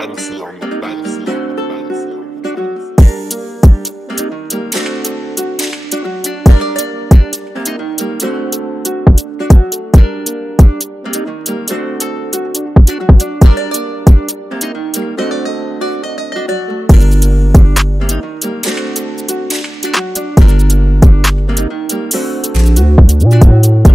Bands, Land, Bands,